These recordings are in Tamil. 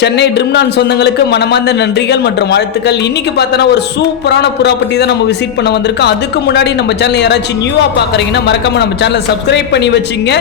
சென்னை ட்ரிம்னான் சொந்தங்களுக்கு மனமார்ந்த நன்றிகள் மற்றும் வாழ்த்துக்கள். இன்னைக்கு பார்த்தோன்னா ஒரு சூப்பரான ப்ராப்பர்ட்டி தான் நம்ம விசிட் பண்ண வந்திருக்கோம். அதுக்கு முன்னாடி நம்ம சேனல் யாராச்சும் நியூவாக பார்க்குறீங்கன்னா மறக்காமல் நம்ம சேனலை சப்ஸ்கிரைப் பண்ணி வச்சுங்க.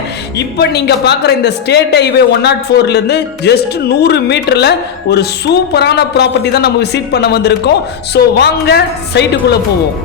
இப்போ நீங்கள் பார்க்குற இந்த ஸ்டேட் ஹைவே ஒன் நாட் ஃபோர்லேருந்து ஜஸ்ட் நூறு மீட்டரில் ஒரு சூப்பரான ப்ராப்பர்ட்டி தான் நம்ம விசிட் பண்ண வந்திருக்கோம். ஸோ வாங்க சைட்டுக்குள்ளே போவோம்.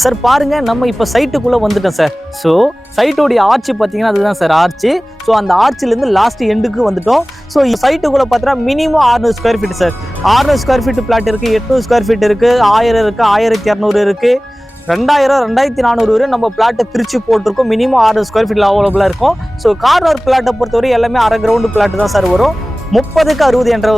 சார் பாருங்க நம்ம இப்போ சைட்டுக்குள்ளே வந்துட்டோம் சார் ஸோ சைட்டோடைய ஆர்ச்சி பார்த்தீங்கன்னா அதுதான் சார் ஆர்ச்சு ஸோ அந்த ஆர்ச்சிலேருந்து லாஸ்ட் எண்டுக்கு வந்துட்டோம். ஸோ சைட்டுக்குள்ளே பார்த்தீங்கன்னா minimum 600 square feet sir 600 square feet plot இருக்குது எட்நூறு ஸ்கொயர் ஃபீட் இருக்குது ஆயிரம் இருக்குது ஆயிரத்தி இரநூறு இருக்குது ரெண்டாயிரம் ரெண்டாயிரத்தி நானூறு வரை நம்ம பிளாட்டை பிரித்து போட்டிருக்கோம். மினிமம் 600 ஸ்கொயர் ஃபீட்டில் அவைலபிளாக இருக்கும். ஸோ கார்னர் பிளாட்டை பொறுத்தவரை எல்லாமே அரை கிரவுண்டு பிளாட் தான் சார் வரும். முப்பதுக்கு அறுபது என்ற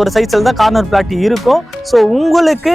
ஒரு சைஸில் தான் கார்னர் பிளாட் இருக்கும். ஸோ உங்களுக்கு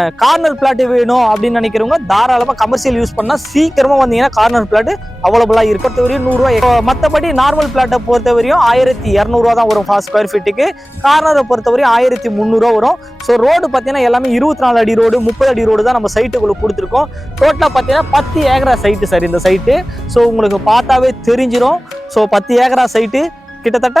கார்னர் பிளாட் வேணும் அப்படின்னு நினைக்கிறவங்க தாராளமாக கமர்ஷியல் யூஸ் பண்ணால் சீக்கிரமாக வந்தீங்கன்னா கார்னர் பிளாட் அவைலபிளாக இருக்கும் பொறுத்தவரையும் நூறுரூவா மற்றபடி நார்மல் பிளாட்டை பொறுத்தவரையும் ஆயிரத்தி இரநூறுவா தான் வரும் ஃபா ஸ்கொயர் ஃபீட்டுக்கு கார்னரை பொறுத்தவரையும் ஆயிரத்தி முந்நூறுவா வரும். ஸோ ரோடு பார்த்தீங்கன்னா எல்லாமே இருபத்தி நாலு அடி ரோடு முப்பது அடி ரோடு தான் நம்ம சைட்டுக்குள்ளே கொடுத்துருக்கோம். டோட்டலாக பார்த்தீங்கன்னா பத்து ஏக்கரா சைட்டு சார் இந்த சைட்டு ஸோ உங்களுக்கு பார்த்தாவே தெரிஞ்சிடும் ஸோ பத்து ஏக்கரா சைட்டு கிட்டத்தட்ட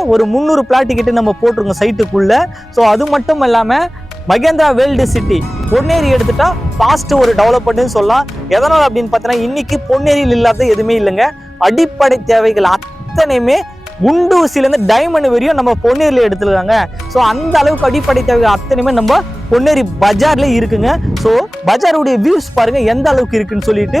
ஒரு முந்நூறு பிளாட்டு கிட்ட நம்ம போட்டிருக்கோம் சைட்டுக்குள்ளே ஸோ அது மட்டும் இல்லாமல் மகேந்திரா வேல்டு சிட்டி. பொன்னேரி எடுத்துட்டா ஃபாஸ்ட் ஒரு டெவலப்மெண்ட்னு சொல்லலாம். எதனால் அப்படின்னு பார்த்தீங்கன்னா இன்னைக்கு பொன்னேரியில் இல்லாத எதுவுமே இல்லைங்க. அடிப்படை தேவைகள் அத்தனையுமே குண்டூசிலேருந்து டைமண்ட் வரையும் நம்ம பொன்னேரியில் எடுத்துருக்காங்க. ஸோ அந்த அளவுக்கு அடிப்படை தேவை அத்தனையுமே நம்ம பொன்னேரி பஜார்ல இருக்குங்க. ஸோ பஜாருடைய வியூஸ் பாருங்க எந்த அளவுக்கு இருக்குன்னு சொல்லிட்டு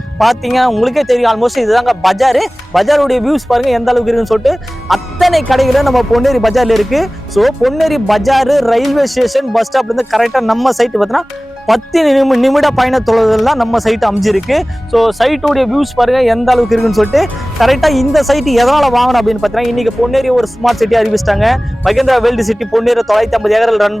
பார்த்தீங்க. உங்களுக்கே தெரியும் ஆல்மோஸ்ட் இதுதாங்க பஜாரு. பஜாருடைய வியூஸ் பாருங்க எந்த அளவுக்கு இருக்குன்னு சொல்லிட்டு அத்தனை கடைகளும் நம்ம பொன்னேரி பஜார்ல இருக்கு. So Ponneri bazaar railway station bus ஸ்டாப்லேருந்து கரெக்டாக நம்ம சைட்டு பார்த்தீங்கன்னா பத்து நிமி நிமிட பயண தொலைவில் தான் நம்ம சைட்டு அமைஞ்சிருக்கு. ஸோ சைட்டுடைய வியூஸ் பாருங்கள் எந்த அளவுக்கு இருக்குன்னு சொல்லிட்டு கரெக்டாக இந்த சைட்டு எதனால் வாங்கணும் அப்படின்னு பார்த்தீங்கன்னா இன்றைக்கி பொன்னேரி ஒரு ஸ்மார்ட் சிட்டி அறிவிச்சிட்டாங்க. மகேந்திரா வேல்டு சிட்டி பொன்னேரி தொள்ளாயிரத்தி ஐம்பது ஏக்கரில் ரன்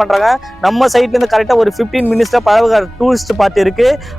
பண்ணுறாங்க நம்ம சைட்லேருந்து கரெக்டாக ஒரு ஃபிஃப்டீன் மினிட்ஸில் பல டூரிஸ்ட் பார்ட்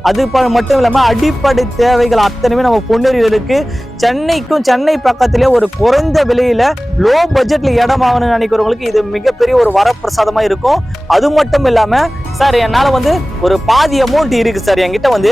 அது மட்டும் இல்லாமல் அடிப்படை தேவைகள் அத்தனையுமே நம்ம பொன்னேரியில் இருக்குது சென்னைக்கும் சென்னை பக்கத்திலே ஒரு குறைந்த விலையில் லோ பட்ஜெட்டில் இடம் வாங்கணும்னு நினைக்கிறவங்களுக்கு இது மிகப்பெரிய ஒரு வரப்பிரசாதமாக இருக்கும். அது மட்டும் இல்லாமல் சார் என்னால் வந்து ஒரு பாதி அமௌண்ட் இருக்கு சார் என்கிட்ட வந்து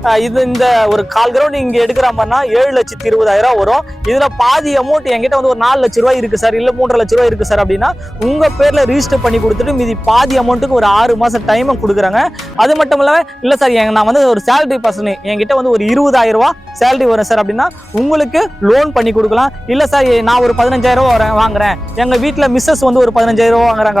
இது இந்த ஒரு கால் கிரவுண்ட் இங்க எடுக்கிற மாதிரினா ஏழு லட்சத்தி இருபதாயிரம் வரும். இதுல பாதி அமௌண்ட் என்கிட்ட வந்து ஒரு நாலு லட்ச ரூபாய் இருக்கு சார் இல்ல மூன்றரை லட்ச ரூபாய் இருக்கு சார் அப்படின்னா உங்க பேர்ல ரிஜிஸ்டர் பண்ணி கொடுத்துட்டு மீதி பாதி அமௌண்ட்டுக்கு ஒரு ஆறு மாசம் டைம் கொடுக்குறாங்க. அது மட்டும் இல்லாம இல்ல சார் நான் வந்து ஒரு சேலரி பர்சன் என்கிட்ட வந்து ஒரு இருபதாயிரம் ரூபாய் சேலரி வரும் சார் அப்படின்னா உங்களுக்கு லோன் பண்ணி கொடுக்கலாம். இல்ல சார் நான் ஒரு பதினஞ்சாயிரம் ரூபாய் வரேன் வாங்குறேன். எங்க வீட்டுல மிஸ்ஸஸ் வந்து ஒரு பதினஞ்சாயிரம் ரூபாய் வாங்குறாங்க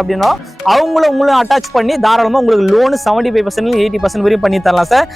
அப்படின்னா அவங்களும் உங்களும் அட்டாச் பண்ணி தாராளமா உங்களுக்கு loan seventy five percent eighty percent வரையும் பண்ணி தரலாம் சார்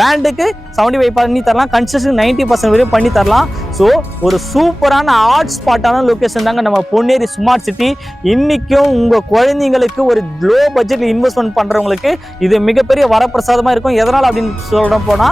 லேண்டுக்கு செவன்டி ஃபைவ் பண்ணி தரலாம் கன்ஸ்ட்ரக்ஷன் நைன்டி பர்சன்ட் வரையும் பண்ணி தரலாம். ஸோ ஒரு சூப்பரான ஹாட் ஸ்பாட்டான லொக்கேஷன் தாங்க நம்ம பொன்னேரி ஸ்மார்ட் சிட்டி இன்னைக்கும் உங்க குழந்தைங்களுக்கு ஒரு லோ பட்ஜெட்ல இன்வெஸ்ட்மெண்ட் பண்றவங்களுக்கு இது மிகப்பெரிய வரப்பிரசாதமா இருக்கும். எதனால் அப்படின்னு சொல்ல போனா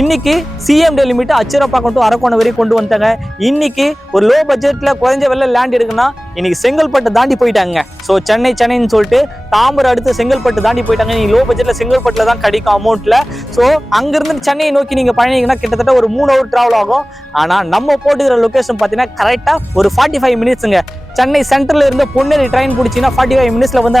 இன்னைக்கு CMD limit Acharapakkam to Arakkonam வரையும் கொண்டு வந்துட்டாங்க. இன்னைக்கு ஒரு லோ பட்ஜெட்ல குறைஞ்ச வெள்ள லேண்ட் எடுக்குன்னா இன்னைக்கு செங்கல்பட்டு தாண்டி போயிட்டாங்க. ஸோ சென்னை சென்னைன்னு சொல்லிட்டு தாம்பரம் அடுத்து செங்கல்பட்டு தாண்டி போயிட்டாங்க. நீங்கள் லோ பட்ஜெட்ல செங்கல்பட்டுல தான் கிடைக்கும் அமௌண்ட்ல ஸோ அங்கிருந்து சென்னையை நோக்கி நீங்க பயணிங்கன்னா கிட்டத்தட்ட ஒரு மூணு ஹவர் டிராவல் ஆகும். ஆனா நம்ம போட்டுக்கிற லொகேஷன் பார்த்தீங்கன்னா கரெக்டா ஒரு ஃபார்ட்டி ஃபைவ் மினிட்ஸுங்க சென்னை சென்ட்ரல் இருந்து பொன்னேரி ட்ரெயின் பிடிச்சிங்கன்னா ஃபார்ட்டி ஃபைவ் மினிட்ஸில் வந்து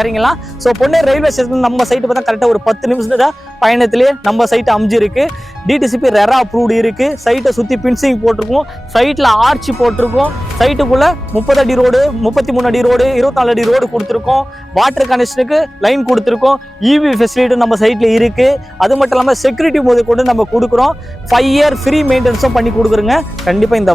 இறங்கலாம் ஸோ பொன்னேரி ரயில்வே ஸ்டேஷன் நம்ம சைட்டு பார்த்தா கரெக்டாக ஒரு பத்து நிமிஷத்துல பயணத்திலேயே நம்ம சைட் அமைஞ்சிருக்கு. டிடிசிபி ரெரா அப்ரூவ்டு இருக்குது சைட்டை சுற்றி பின்சிங் போட்டிருக்கோம். சைட்டில் ஆர்ச்சி போட்டிருக்கோம். சைட்டுக்குள்ளே முப்பது அடி ரோடு முப்பத்தி மூணு அடி ரோடு இருபத்தாலு அடி ரோடு கொடுத்துருக்கோம். வாட்டர் கனெக்ஷனுக்கு லைன் கொடுத்துருக்கோம். இவி ஃபெசிலிட்டி நம்ம சைட்டில் இருக்குது அது மட்டும் இல்லாமல் செக்யூரிட்டி முதல் கொண்டு நம்ம கொடுக்குறோம். ஃபைவ் இயர் ஃப்ரீ மெயின்டெனன்ஸும் பண்ணி கொடுக்குறோங்க. கண்டிப்பாக இந்த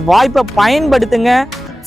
வாய்ப்பை பயன்படுத்துங்க.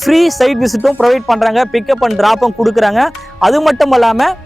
ஃப்ரீ சைட் விசிட்டும் ப்ரொவைட் பண்ணுறாங்க பிக்கப் அண்ட் ட்ராப்பும் கொடுக்குறாங்க. அது மட்டும் இல்லாமல்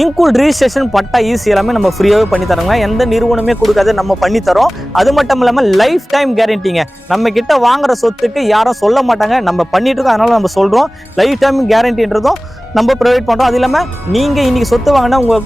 இன்குல் ரிஜிஸ்ட்ரேஷன் பட்டா ஈஸி எல்லாமே நம்ம ஃப்ரீயாகவே பண்ணி தரோங்க. எந்த நிறுவனமே கொடுக்காது நம்ம பண்ணி தரோம். அது மட்டும் இல்லாமல் லைஃப் டைம் கேரண்டிங்க நம்ம கிட்ட வாங்குற சொத்துக்கு யாரும் சொல்ல மாட்டாங்க. நம்ம பண்ணிட்டு இருக்கோம் அதனால நம்ம சொல்கிறோம் லைஃப் டைம் கேரண்டின்றதும் நம்ம ப்ரொவைட் பண்ணுறோம் அது இல்லாமல் நீங்கள் இன்றைக்கி சொத்து வாங்கினா உங்கள்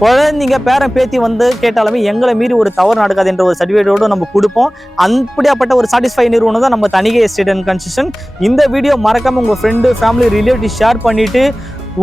குழந்தைங்க பேரன் பேத்தி வந்து கேட்டாலுமே எங்களை மீறி ஒரு தவறு நடக்காது என்ற ஒரு சர்டிஃபிகேட்டோடு நம்ம கொடுப்போம். அப்படியாப்பட்ட ஒரு சாட்டிஸ்ஃபை நிறுவனம் தான் நம்ம தனிகை எஸ்டேட் அண்ட் கன்ஸ்ட்ரக்ஷன் இந்த வீடியோ மறக்காம உங்கள் ஃப்ரெண்டு ஃபேமிலி ரிலேட்டிவ் ஷேர் பண்ணிட்டு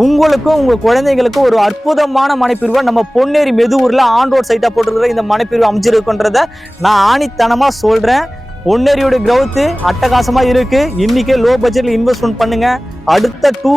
உங்களுக்கும் உங்கள் குழந்தைங்களுக்கும் ஒரு அற்புதமான மனைப்பிரிவை நம்ம பொன்னேரி மெதுவூரில் ஆன் ரோட் சைட்டாக போட்டுருக்கிற இந்த மனைப்பிரிவு அமைஞ்சிருக்குன்றத நான் ஆணித்தனமாக சொல்கிறேன் பொன்னேரியோட கிரௌத்து அட்டகாசமாக இருக்குது இன்றைக்கே லோ பட்ஜெட்டில் இன்வெஸ்ட்மெண்ட் பண்ணுங்கள் அடுத்த டூ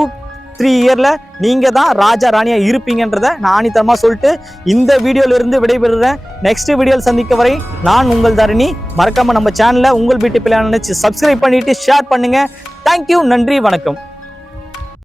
த்ரீ இயரில் நீங்கள் தான் ராஜா ராணியாக இருப்பீங்கன்றத நான் சொல்லிட்டு இந்த வீடியோவிலிருந்து விடைபெறுகிறேன் விடைபெறுறேன். நெக்ஸ்ட் வீடியோவில் சந்திக்க வரை நான் உங்கள் தரணி. மறக்காமல் நம்ம சேனலில் உங்கள் வீட்டு பிள்ளையான நினச்சி சப்ஸ்கிரைப் பண்ணிவிட்டு ஷேர் பண்ணுங்கள் தேங்க்யூ நன்றி. வணக்கம்.